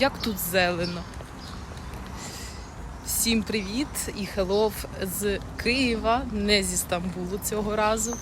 як тут зелено. Всім привіт і хелов з Києва, не зі Стамбулу цього разу.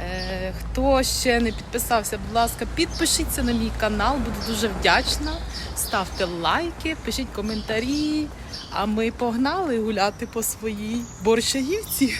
Е, хто ще не підписався, будь ласка, підпишіться на мій канал, буду дуже вдячна. Ставте лайки, пишіть коментарі. А ми погнали гуляти по своїй борщагівці.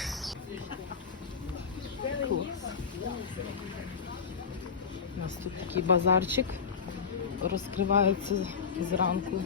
У нас тут такий базарчик розкривається зранку.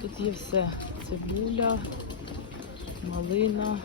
Тут є все. Цибуля, малина,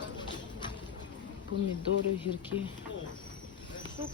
помідори, гірки,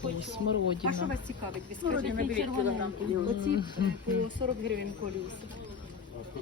О, смородина. А що вас цікавить? Ви скажіть, на 9 кілограм. Оці по 40 гривень колюс.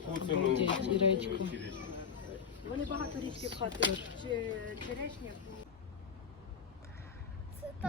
Обалдеть, і редьку. Вони багато річки пхати. Черешня.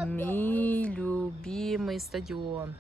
Мій любимий стадіон.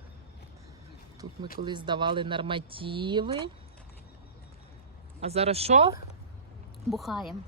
Тут ми колись здавали нормативи. А зараз що? Бухаем.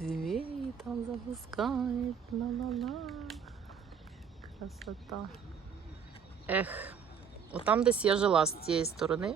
Звери там запускает, ла-ла-ла. Красота. Ех, отам десь я жила з цієї сторони.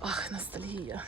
Ах, ностальгія.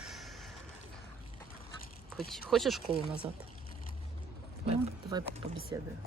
Хоч, хочеш школу назад? Давай, Ну. давай побесідуємо.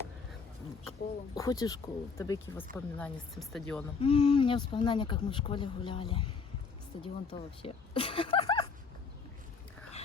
Школу. Хочеш школу? В тебе які воспоминання з цим стадіоном? М, У меня воспоминания, как мы в школе гуляли. Стадион-то вообще.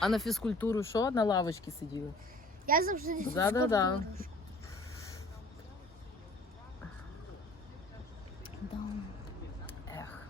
А на фізкультуру що? На лавочці сиділи? Я завжди Да-да-да. Да. Ех.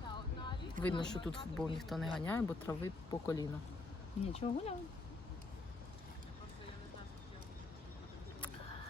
Видно, що тут футбол ніхто не ганяє, бо трави по коліно. Ничего, гуляли.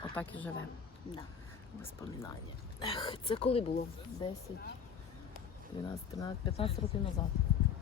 Отак і живе. Да. Воспоминання. Ех, це коли було? 10, 12, 13, 15 років назад.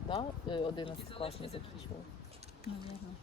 Да? Е, 11 клас не закінчила. Наверное.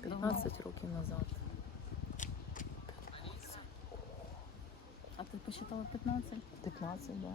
15 років назад. А ты посчитала 15? 15, да.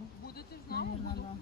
Наверное, да.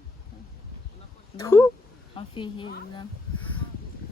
Да. Тьфу! Офигеть, да.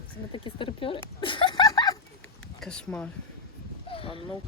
Це ми такі старпери. Кошмар. А ну.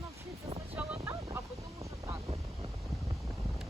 Надо ж навчитися спочатку так, а потім уже так.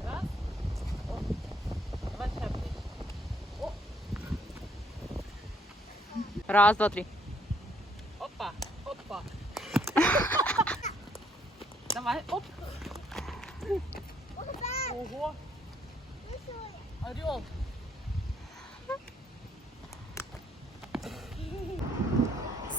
Раз. О. Два чапки. Раз, два, три. Опа, опа. Давай, оп. Ого. Орел.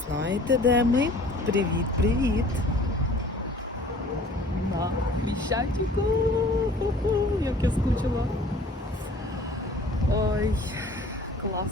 Знаєте, де ми? Привіт, привіт. Хрещатику. Як я скучила. Ой, клас.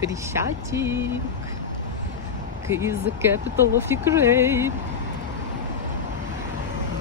Хрещатик. Is the capital of Ukraine.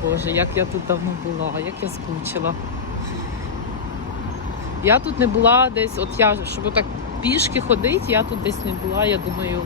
Боже, як я тут давно була, як я скучила. Я тут не була десь, от я, щоб так пішки ходити, я тут десь не була, я думаю,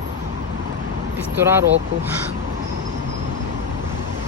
півтора року.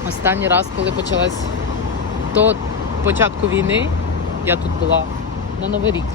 Останній раз, коли почалась до початку війни, я тут була на Новий рік.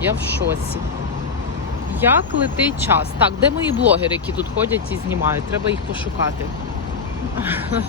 Я в шоці. Як летить час? Так, де мої блогери, які тут ходять і знімають? Треба їх пошукати.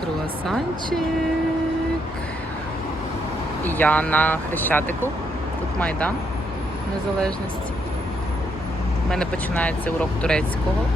Круасанчик. Я на Хрещатику. Тут Майдан Незалежності. Мене починається урок турецького.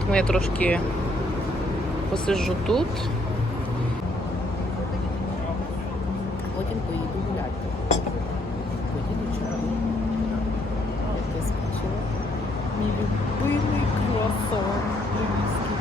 Тому я трошки посиджу тут. Потім поїду гуляти. Поїду. Я скучила. Мій любимий круасан львівський.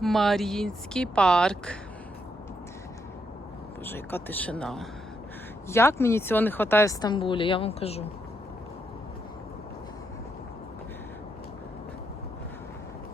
Мар'їнський парк. Боже, яка тишина. Як мені цього не вистачає в Стамбулі, я вам кажу.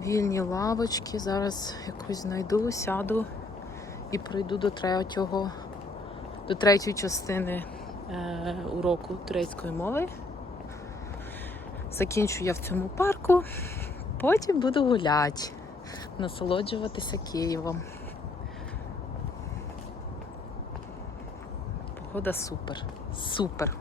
Вільні лавочки. Зараз якусь знайду, сяду і пройду до третього, до третьої частини е, уроку турецької мови. Закінчу я в цьому парку, потім буду гуляти насолоджуватися Києвом. Погода супер. Супер.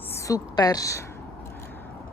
Супер.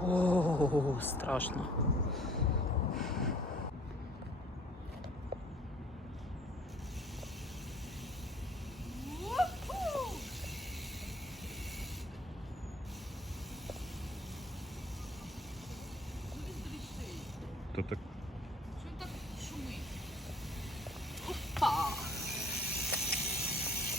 О, страшно.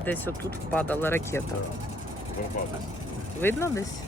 Десь отут впадала ракета. Видно десь?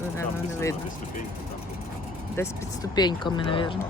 Наверно, не десь видно. десь ступеньки, там. Десь під ступеньками, мабуть.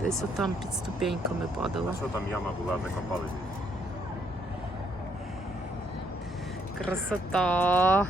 Десь отам під ступеньками падала. Що там яма була, закопали? Красота.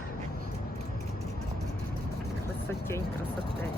Красотень, красотень.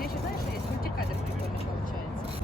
Я ще знаєш, є мультикадр прикольно виходить.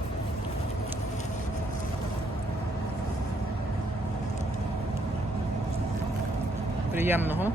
Приємного.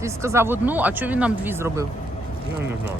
Ти сказав одну, а чого він нам дві зробив? Ну не знаю.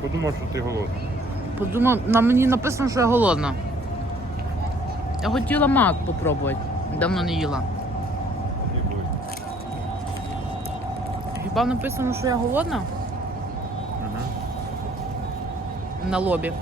Подумав, що ти голодний. Подумав, на мені написано, що я голодна. Я хотіла мак попробувати. Давно не їла. Хіба написано, що я голодна? Ага. На лобі.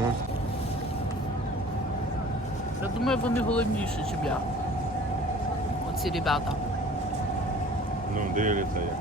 Ну, Я думаю, вони голодніші, ніж я. Оці ребята. ну дивляться як.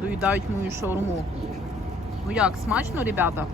Доїдають мою шаурму. Ну як, смачно, ребята?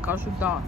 Кажуть, так.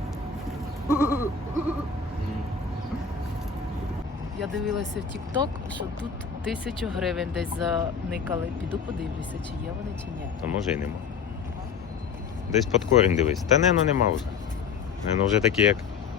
Да. Я дивилася в TikTok, що тут тисячу гривень десь заникали. Піду подивлюся, чи є вони, чи ні. А може й нема. Десь під корінь дивись. Та не, ну нема вже. Не, ну вже такі як.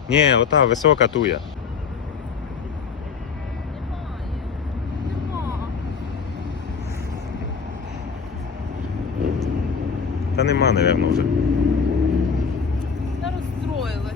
Ні, ота висока туя. Та нема, напевно, вже. Я розстроїлась.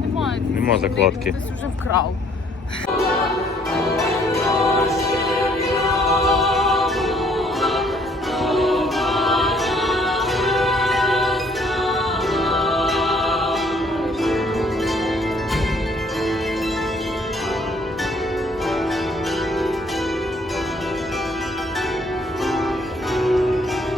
Немає. Нема закладки. Хтось вже вкрав.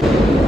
you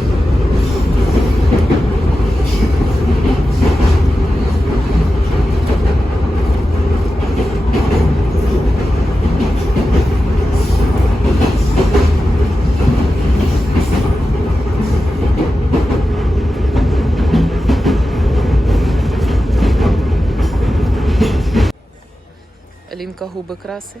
Алінка губи краси.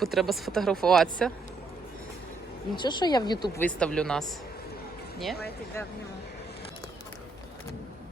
Бо треба сфотографуватися. Нічого, що я в Ютуб виставлю нас. Ні? Давай я тебе обниму.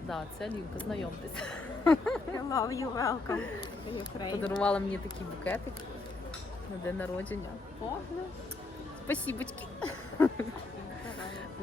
Да, це Алінка, знайомтесь. Hello, you welcome to Ukraine. Подарувала мені такий букетик на день народження. О, ну. Спасибочки.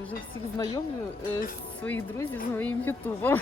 Вже всіх знайомлю е, своїх друзів з моїм ютубом.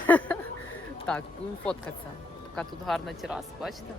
Так, будемо фоткатися. Така тут гарна тераса, бачите?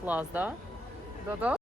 Клас, да? Да-да.